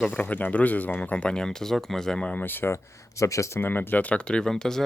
Доброго дня, друзі! З вами компанія МТЗОК. Ми займаємося запчастинами для тракторів МТЗ,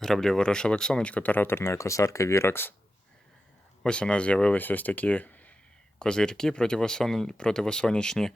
граблі ворошилок сонечко та роторної косарки Virax. Ось у нас з'явились ось такі козирки противосон... противосонячні,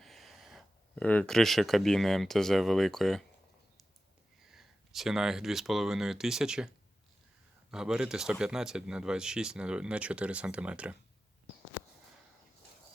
е, криші кабіни МТЗ великої. Ціна їх 2,5 тисячі. Габарити 115 на 26 на на 4 см.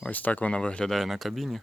Ось так вона виглядає на кабіні.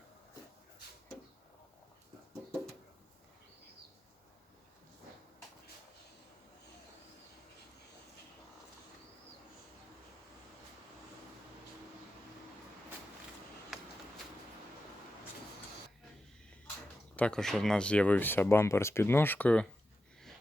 Також у нас з'явився бампер з підножкою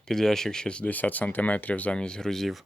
під ящик 60 см замість грузів.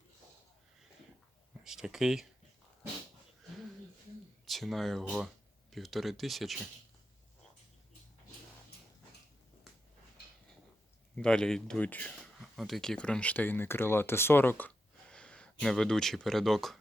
Ось такий. Ціна його півтори тисячі. Далі йдуть отакі кронштейни крила Т40, неведучий передок.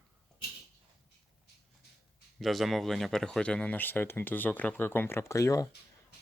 Для замовлення переходьте на наш сайт mtzo.com.ua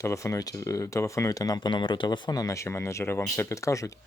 Телефонуйте, е, телефонуйте нам по номеру телефону, наші менеджери вам все підкажуть.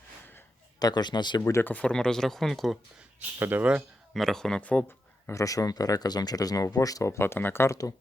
Також у нас є будь-яка форма розрахунку з ПДВ на рахунок ФОП, грошовим переказом через нову пошту, оплата на карту.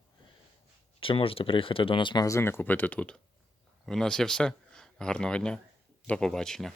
Чи можете приїхати до нас в магазин і купити тут? У нас є все. Гарного дня, до побачення.